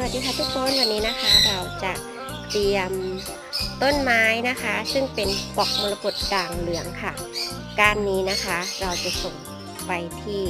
สวัสดีค่ะทุกคนวันนี้นะคะเราจะเตรียมต้นไม้นะคะ ซึ่งเป็นปอกมรกตด่างเหลืองค่ะการนี้นะคะ เราจะส่งไปที่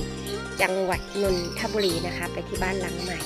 จังหวัดนนทบุรีนะคะ ไปที่บ้านหลังใหม่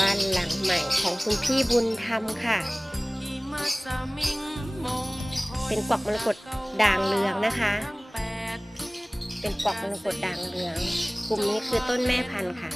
บ้านหลังใหม่ของคุณพี่บุญธรรมค่ะ เป็นกวักมรกตด่างเหลืองนะคะ เป็นกวักมรกตด่างเหลือง กลุ่มนี้คือต้นแม่พันธุ์ค่ะ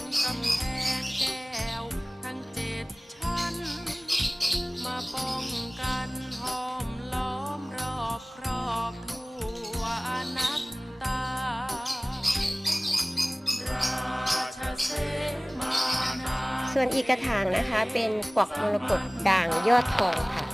ส่วนอีกกระถางนะคะ เป็นกวักมรกตด่างยอดทองค่ะ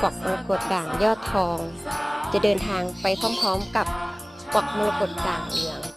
กวักมรกตด่างยอดทอง จะเดินทางไปพร้อมๆกับกวักมรกตด่างเหลือง